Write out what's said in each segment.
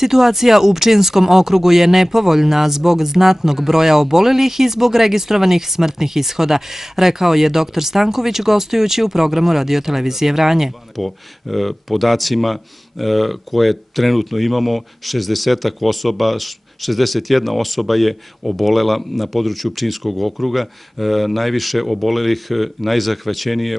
Situacija u Pčinskom okrugu je nepovoljna zbog znatnog broja obolelih i zbog registrovanih smrtnih ishoda, rekao je dr. Stanković gostujući u programu radiotelevizije Vranje. Po e, podacima e, koje trenutno imamo, 60 osoba 61 osoba je obolela na području Pčinskog okruga. E, najviše obolelih, e, najzahvaćenije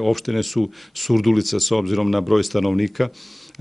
opštine su Surdulica s obzirom na broj stanovnika.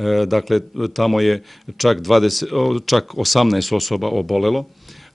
E, dakle, tamo je čak, 20, čak 18 osoba obolelo.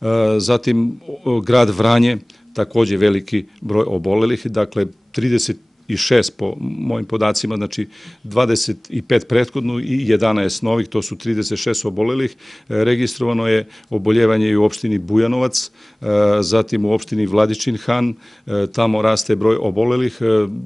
E, zatim, grad Vranje, također veliki broj obolelih, dakle, 30 i šest po mojim podacima, znači 25 prethodnu i 11 novih, to su 36 obolelih. E, registrovano je oboljevanje i u opštini Bujanovac, e, zatim u opštini Vladičin Han, e, tamo raste broj obolelih.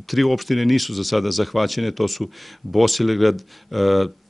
Tri opštine nisu za sada zahvaćene, to su Bosilegrad,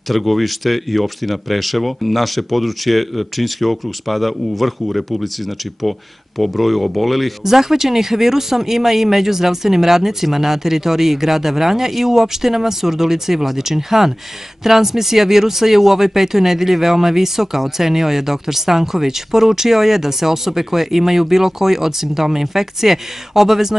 Trgovište i opština Preševo. Naše područje, Pčinski okrug, spada u vrhu u Republici, znači po, po broju obolelih. Zahvaćenih virusom ima i među zdravstvenim radnicima na teritoriji grada Vranja i u opštinama Surdulica i Vladičin Han. Transmisija virusa je u ovoj petoj nedelji veoma visoka, ocenio je dr. Stanković. Poručio je da se osobe koje imaju bilo koji od simptoma infekcije obavezno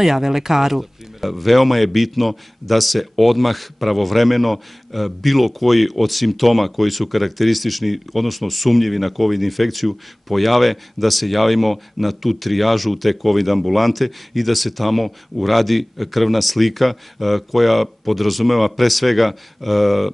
jave lekaru. Veoma je bitno da se odmah pravovremeno e, bilo koji od simptoma koji su karakteristični, odnosno sumnjivi na COVID infekciju, pojave da se javimo na tu trijažu u te COVID ambulante i da se tamo uradi krvna slika e, koja podrazumeva pre svega e, e,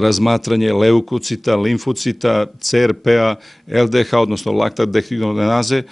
razmatranje leukocita, limfocita, CRP-a, LDH, odnosno laktat dehidrogenaze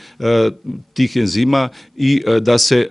tih enzima i da se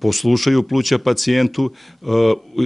poslušaju pluća pacijentu, e,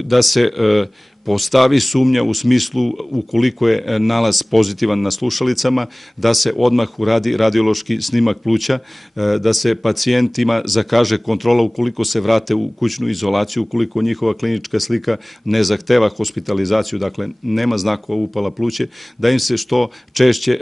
da se e, postavi sumnja u smislu ukoliko je e, nalaz pozitivan na slušalicama, da se odmah uradi radiološki snimak pluća, da se pacijentima zakaže kontrola ukoliko se vrate u kućnu izolaciju, ukoliko njihova klinička slika ne zahteva hospitalizaciju, dakle nema znakova upala pluće, da im se što češće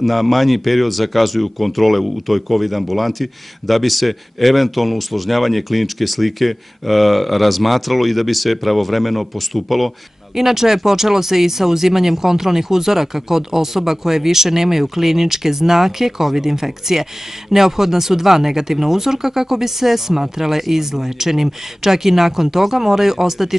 na manji period zakazuju kontrole u toj COVID ambulanti, da bi se eventualno usložnjavanje kliničke slike eh, razmatralo i da bi se pravovremeno postupalo. Inače, počelo se i sa uzimanjem kontrolnih uzoraka kod osoba koje više nemaju kliničke znake COVID infekcije. Neophodna su dva negativna uzorka kako bi se smatrale izlečenim. Čak i nakon toga moraju ostati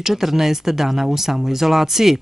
14 dana u samoizolaciji.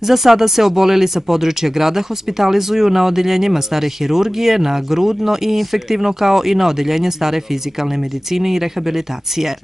Za sada se oboljeli sa područja grada hospitalizuju na odeljenjima stare hirurgije, na grudno i infektivno kao i na odeljenje stare fizikalne medicine i rehabilitacije.